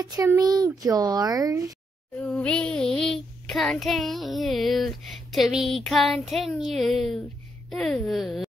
it to me, George. To be continued, to be continued. Ooh.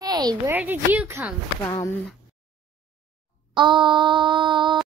Hey, where did you come from? Oh.